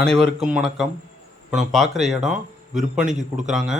அனைவருக்கும் வணக்கம். இப்போ நம்ம பார்க்குற இடம் விற்பனைக்கு கொடுக்குறாங்க.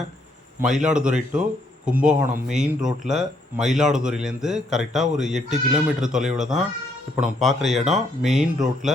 மயிலாடுதுறை டு கும்பகோணம் மெயின் ரோட்டில் மயிலாடுதுறையிலேருந்து கரெக்டாக ஒரு எட்டு கிலோமீட்டர் தொலைவில் தான் இப்போ நம்ம பார்க்குற இடம். மெயின் ரோட்டில்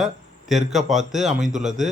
தெற்க பார்த்து அமைந்துள்ளது.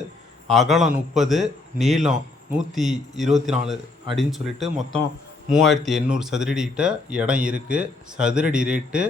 அகலம் முப்பது நீளம் நூற்றி இருபத்தி நாலு அப்படின்னு சொல்லிட்டு மொத்தம் மூவாயிரத்தி எண்ணூறு சதுரடி கிட்ட இடம் இருக்குது சதுரடி ரேட்டு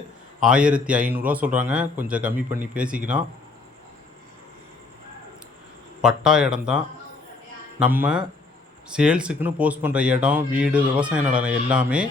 ஆயிரத்தி ஐநூறுரூவா சொல்கிறாங்க கொஞ்சம் கம்மி பண்ணி பேசிக்கலாம். பட்டா இடம்தான். நம்ம சேல்ஸுக்குன்னு போஸ்ட் பண்ணுற இடம் வீடு விவசாய நிலம் எல்லாமே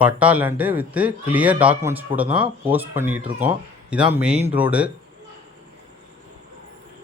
பட்டா லேண்டு வித்து கிளியர் டாக்குமெண்ட்ஸ் கூட தான் போஸ்ட் பண்ணிகிட்டு இருக்கோம். இதான் மெயின் ரோடு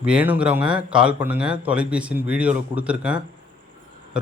வேணுங்கிறவங்க கால் பண்ணுங்கள் தொலைபேசியின் வீடியோவில் கொடுத்துருக்கேன்.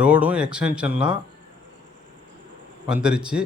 ரோடும் எக்ஸ்டென்ஷன்லாம் வந்துருச்சு.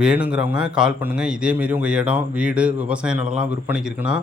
வேணுங்கிறவங்க கால் பண்ணுங்கள் இதேமாரி உங்கள் இடம் வீடு விவசாய நிலம்லாம் விற்பனைக்கு இருக்குன்னா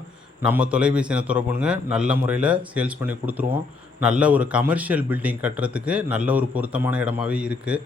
நம்ம தொலைபேசியை தொடர்புங்க நல்ல முறையில் சேல்ஸ் பண்ணி கொடுத்துருவோம். நல்ல ஒரு கமர்ஷியல் பில்டிங் கட்டுறதுக்கு நல்ல ஒரு பொருத்தமான இடமாவே இருக்குது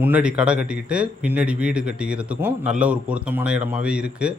முன்னாடி கடை கட்டிக்கிட்டு பின்னாடி வீடு கட்டிக்கிறதுக்கும் நல்ல ஒரு பொருத்தமான இடமாவே இருக்குது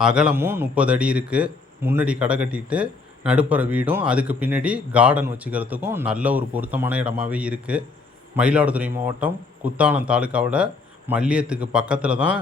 அகலமும் முப்பது அடி இருக்குது முன்னாடி கடை கட்டிக்கிட்டு நடுப்புற வீடும் அதுக்கு பின்னாடி கார்டன் வச்சுக்கிறதுக்கும் நல்ல ஒரு பொருத்தமான இடமாவே இருக்குது மயிலாடுதுறை மாவட்டம் குத்தாலம் தாலுக்காவில் மல்லியத்துக்கு பக்கத்தில் தான்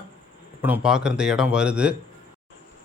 இப்போ நம்ம பார்க்குற இந்த இடம் வருது.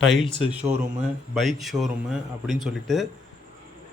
டைல்ஸு ஷோரூமு பைக் ஷோரூமு அப்படின்னு சொல்லிட்டு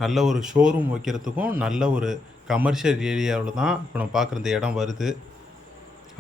நல்ல ஒரு ஷோரூம் வைக்கிறதுக்கும் நல்ல ஒரு கமர்ஷியல் ஏரியாவில் தான் இப்போ நம்ம பார்க்குற இந்த இடம் வருது.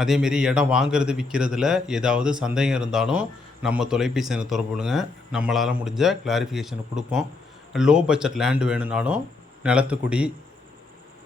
அதேமாரி இடம் வாங்குறது விற்கிறதுல ஏதாவது சந்தேகம் இருந்தாலும் நம்ம தொலைபேசி எண்ணை நம்மளால் முடிஞ்ச கிளாரிஃபிகேஷனை கொடுப்போம். லோ பட்ஜெட் லேண்டு வேணும்னாலும் நிலத்துக்குடி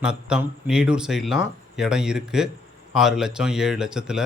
நத்தம் நீடூர் சைட்லாம் இடம் இருக்குது ஆறு லட்சம் ஏழு லட்சத்தில்